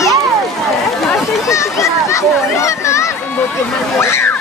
Yes! I think it's a good.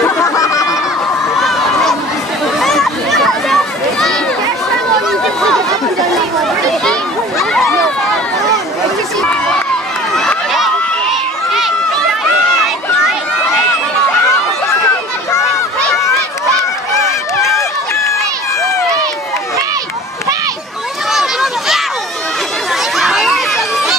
Ha ha ha!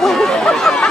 quá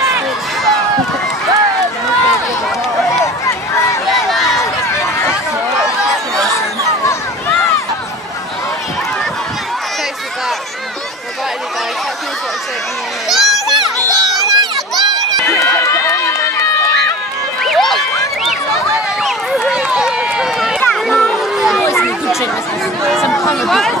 it?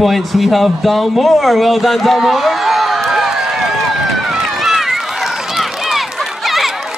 Points, we have Dalmore. Well done, Dalmore.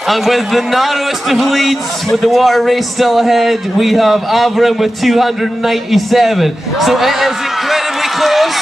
And with the narrowest of leads, with the water race still ahead, we have Avram with 297. So it is incredibly close.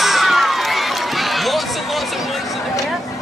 Lots and lots of points in the game.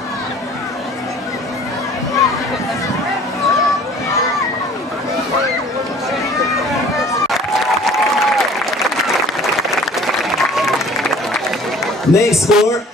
Next score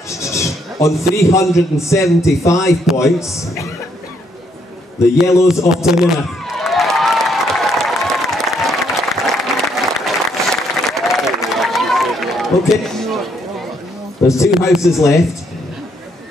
on 375 points. The Yellows of Tanina. Okay. There's two houses left.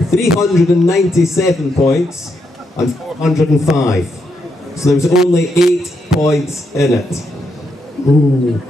397 points and 405. So there's only eight points in it. Ooh.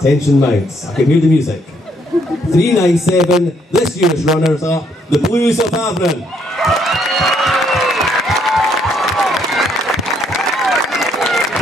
Tension mounts. I can hear the music. 397, this year's runners up, the Blues of Avron.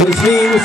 Which means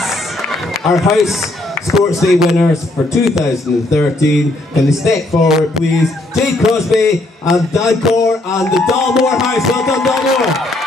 our House Sports Day winners for 2013. Can they step forward, please? Jade Crosby and Dan Core and the Dalmore House. Well done, Dalmore.